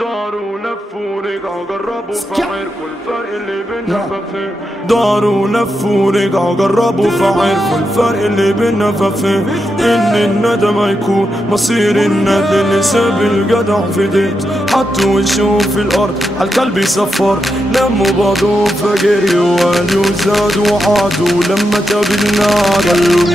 داروا لفوا رجعوا جربوا فعرفوا الفرق اللي بينا ففين داروا لفوا رجعوا جربوا فعرفوا الفرق اللي بينا ففين إن الندم هيكون مصير الندم اللي ساب الجدع في ديت. حطوا وشه في الأرض عالكلب يصفر. لموا بعضهم فجريوا وقالوا زادوا وعادوا. لما تقابلنا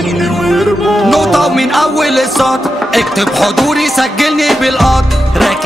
مني وهربوا نقطة من أول السطر اكتب حضوري سجلني.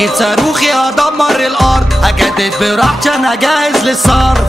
راكب صاروخي هدمر الأرض. أجدد براحتي أنا جاهز للصرف.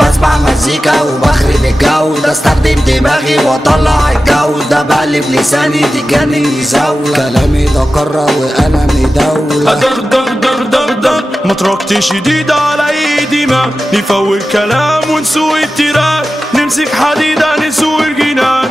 بسمع مزيكا وبخرب الجو. ده استخدم دماغي واطلع الجو. ده بقلب لساني تجنن يزول كلامي ده قارة وقلمي دولة دغ دغ دغ دغ دغ. متركتي شديد على ايدي ما نفوت كلام ونسوق التراك نمسك حديدة نسوق الجنان.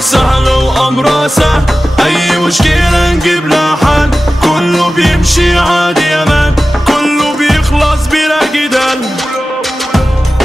سهل وامرها سهل أي مشكلة نجيب لها حل؟ كله بيمشي عادي يا مان كله بيخلص بلا جدال.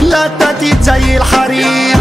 لا تتيت زي الحريم.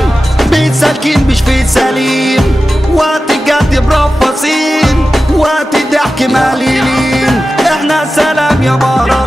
بيت سكين مش في سليم. وقت الجد برفاصين وقت الضحك مليلين إحنا سلام يا مهرجان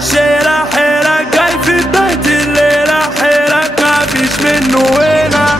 شيلة حيلك جاي في بداية الليلة حيلك مفيش منه هنا.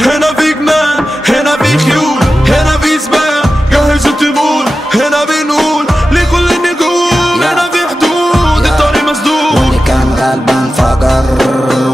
هنا في جمال هنا في خيول هنا في سباق جهز الطبول هنا بنقول لكل النجوم هنا في حدود الطريق مسدود. واللي كان غلبان فجر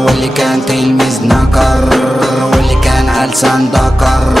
واللي كان تلميذ نكر واللي كان علسان دكر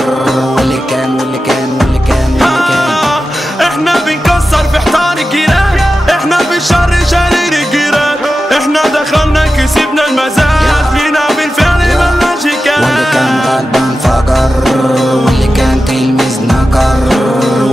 واللي كان واللي كان واللي كان واللي كان. آه، إحنا بنكسر في حيطان الجيران المزاد فينا بالفعل ملناش واللي كان غلبان فجر واللي كان تلميذ نكر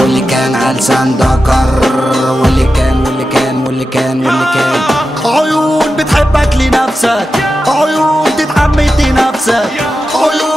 واللي كان علسان دكر واللي كان واللي كان واللي كان واللي كان. عيون بتحبك لنفسك عيون تتحمد نفسك عيون